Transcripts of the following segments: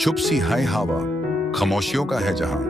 चुप सी है हवा, खामोशियों का है जहाँ,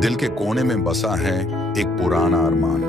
दिल के कोने में बसा है एक पुराना अरमान।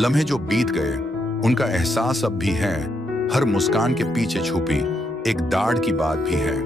लम्हे जो बीत गए, उनका एहसास अब भी है, हर मुस्कान के पीछे छुपी, एक दाढ़ की बात भी है।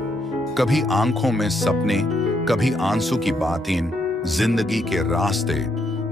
कभी आँखों में सपने, कभी आँसू की बातें, ज़िंदगी के रास्ते,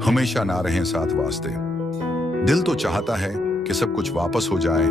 हमेशा ना रहे साथ वास्ते। दिल तो चाहता है कि सब कुछ वापस हो जाए,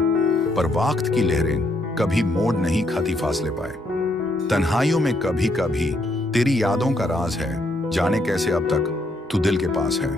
पर वक्त की लहरें कभी मोड़ नहीं खाती फासले पाए। तन्हाइयों में कभी कभी तेरी यादों का राज है। जाने कैसे अब तक तू दिल के पास है।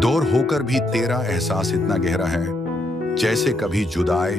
दूर होकर भी तेरा एहसास इतना गहरा है, जैसे कभी जुदाए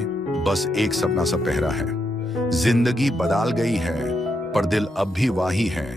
बस एक सपना सा पहरा है। ज़िंदगी बदल गई है, पर दिल अब भी वाही है,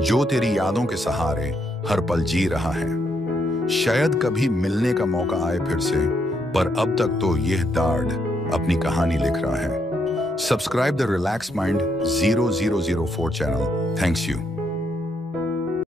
जो तेरी यादों के सहारे हर पल जी रहा है। शायद कभी मिलने का मौका आए फिर से, पर अब तक तो यह दाढ़ अपनी कहानी लिख रहा है। Subscribe the Relax Mind 0004 channel. Thanks you.